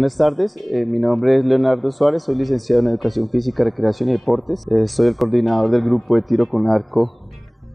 Buenas tardes, eh, mi nombre es Leonardo Suárez, soy licenciado en Educación Física, Recreación y Deportes. Eh, soy el coordinador del grupo de tiro con arco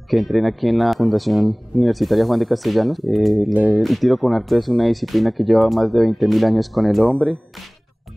que entrena aquí en la Fundación Universitaria Juan de Castellanos. Eh, el tiro con arco es una disciplina que lleva más de 20.000 años con el hombre.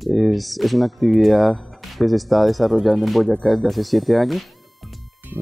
Es, es una actividad que se está desarrollando en Boyacá desde hace 7 años.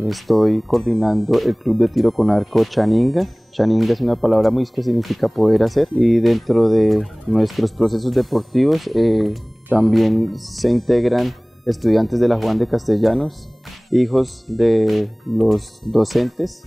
Estoy coordinando el club de tiro con arco Chaninga. Chaninga es una palabra muy que significa poder hacer y dentro de nuestros procesos deportivos eh, también se integran estudiantes de la Juan de Castellanos, hijos de los docentes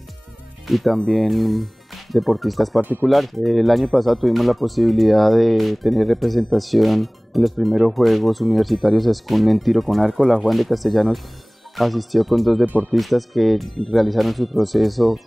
y también deportistas particulares. El año pasado tuvimos la posibilidad de tener representación en los primeros Juegos Universitarios SCUN en tiro con arco. La Juan de Castellanos asistió con dos deportistas que realizaron su proceso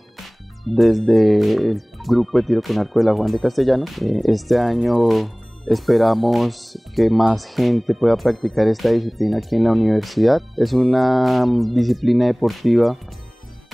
desde el grupo de tiro con arco de la Juan de Castellanos. Eh, este año esperamos que más gente pueda practicar esta disciplina aquí en la universidad. Es una disciplina deportiva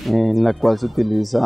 en la cual se utiliza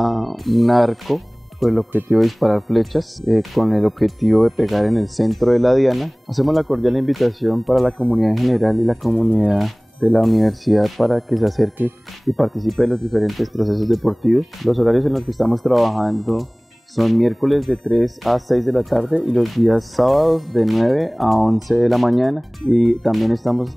un arco con el objetivo de disparar flechas, eh, con el objetivo de pegar en el centro de la diana. Hacemos la cordial invitación para la comunidad en general y la comunidad de la universidad para que se acerque y participe de los diferentes procesos deportivos. Los horarios en los que estamos trabajando son miércoles de 3 a 6 de la tarde y los días sábados de 9 a 11 de la mañana. Y también estamos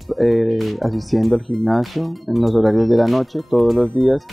eh, asistiendo al gimnasio en los horarios de la noche todos los días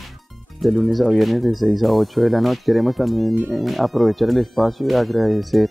de lunes a viernes de 6 a 8 de la noche. Queremos también eh, aprovechar el espacio y agradecer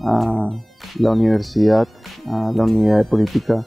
a la universidad, a la unidad de política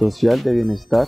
social de bienestar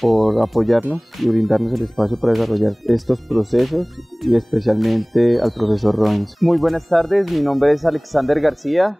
por apoyarnos y brindarnos el espacio para desarrollar estos procesos y especialmente al profesor Robbins. Muy buenas tardes, mi nombre es Alexander García,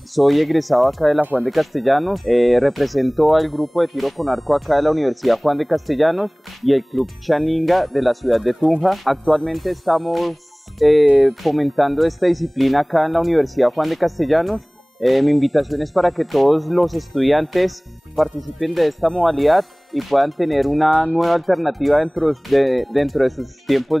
soy egresado acá de la Juan de Castellanos, eh, represento al grupo de tiro con arco acá de la Universidad Juan de Castellanos y el Club Chaninga de la ciudad de Tunja. Actualmente estamos eh, fomentando esta disciplina acá en la Universidad Juan de Castellanos eh, mi invitación es para que todos los estudiantes participen de esta modalidad y puedan tener una nueva alternativa dentro de, dentro de sus tiempos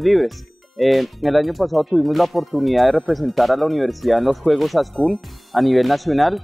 libres. Eh, el año pasado tuvimos la oportunidad de representar a la universidad en los Juegos ASCUN a nivel nacional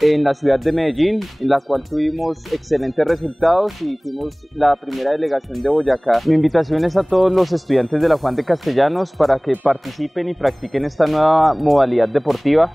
en la ciudad de Medellín, en la cual tuvimos excelentes resultados y fuimos la primera delegación de Boyacá. Mi invitación es a todos los estudiantes de la Juan de Castellanos para que participen y practiquen esta nueva modalidad deportiva.